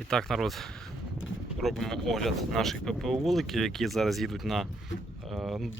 І так, народ, робимо огляд наших ППО вуликів, які зараз їдуть на, е,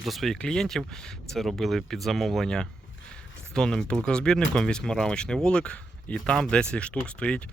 до своїх клієнтів. Це робили під замовлення з донним пилкозбірником, вісьмирамочний вулик. І там 10 штук стоїть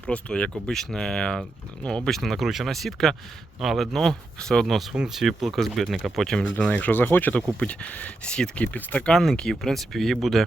просто як обичне, ну, обична накручена сітка, ну, але дно все одно з функцією пилкозбірника. Потім людина, якщо захоче, то купить сітки підстаканники і в принципі її буде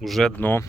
вже дно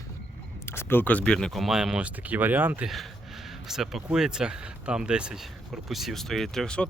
з пилкозбірником. Маємо ось такі варіанти. Все пакується, там 10 корпусів стоїть 300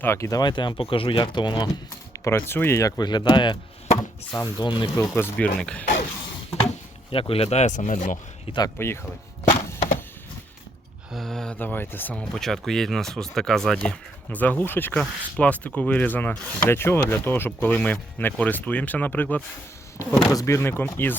Так, і давайте я вам покажу, як то воно працює, як виглядає сам донний пилкозбірник. Як виглядає саме дно. І так, поїхали. Е, Давайте з самого початку. Є в нас ось така ззаді заглушечка з пластику вирізана. Для чого? Для того, щоб коли ми не користуємося, наприклад, пилкозбірником і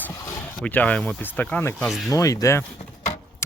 витягуємо підстаканник, у нас дно йде.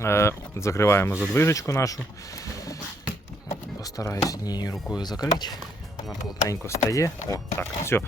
Е, Закриваємо задвижечку нашу. Постараюсь однією рукою закрити. Вона плотненько стає. О, так, все.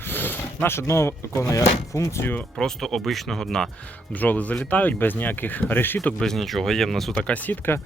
Наше дно виконує функцію просто обичного дна. Бджоли залітають без ніяких решіток, без нічого. Є в нас така сітка,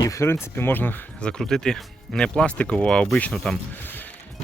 і в принципі можна закрутити не пластикову, а обичну там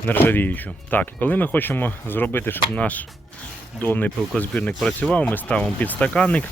нержавіючу. Так, коли ми хочемо зробити, щоб наш донний пилкозбірник працював, ми ставимо підстаканник.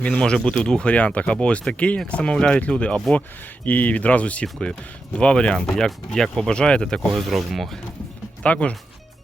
Він може бути в двох варіантах: або ось такий, як замовляють люди, або і відразу сіткою. Два варіанти. Як, як побажаєте, такого зробимо. Також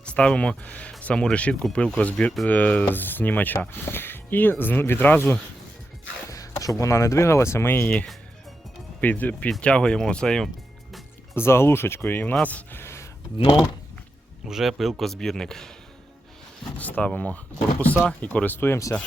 ставимо саму решітку пилку е, знімача. І відразу, щоб вона не двигалася, ми її під, підтягуємо цією заглушечкою. І в нас дно вже пилкозбірник. Ставимо корпуса і користуємося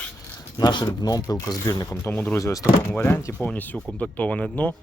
нашим дном пилкозбірником. Тому, друзі, ось в такому варіанті повністю укомплектоване дно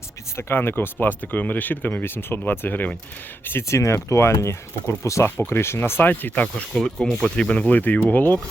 з підстаканником, з пластиковими решітками 820 гривень. Всі ціни актуальні по корпусах по криші на сайті. Також, кому потрібен влитий уголок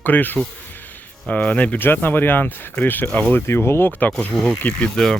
в кришу. Е, Не бюджетний варіант криші, а влитий уголок, також уголки під е,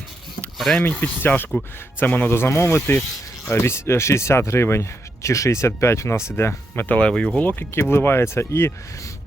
ремінь під стяжку. Це можна дозамовити. Е, вісь- е, 60 гривень чи 65 в нас іде металевий уголок, який вливається, і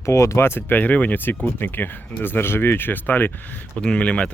по 25 гривень оці кутники з нержавіючої сталі 1 мм.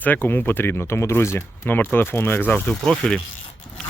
Це кому потрібно. Тому, друзі, номер телефону, як завжди, в профілі.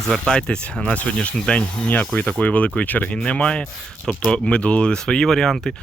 Звертайтесь на сьогоднішній день ніякої такої великої черги немає. Тобто ми долили свої варіанти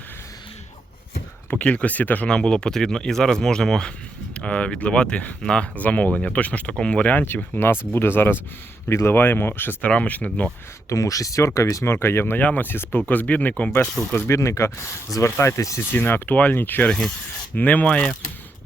по кількості, те, що нам було потрібно, і зараз можемо е, відливати на замовлення. Точно ж в такому варіанті у нас буде зараз відливаємо шестирамочне дно. Тому шістерка, вісьмерка є в наявності з пилкозбірником, без пилкозбірника. Звертайтесь, всі ціни актуальні, черги немає.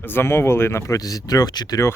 Замовили на протязі 3-4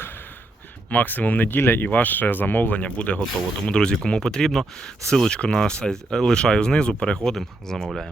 максимум неділя, і ваше замовлення буде готово. Тому, друзі, кому потрібно, силочку на сайт лишаю знизу, переходимо, замовляємо.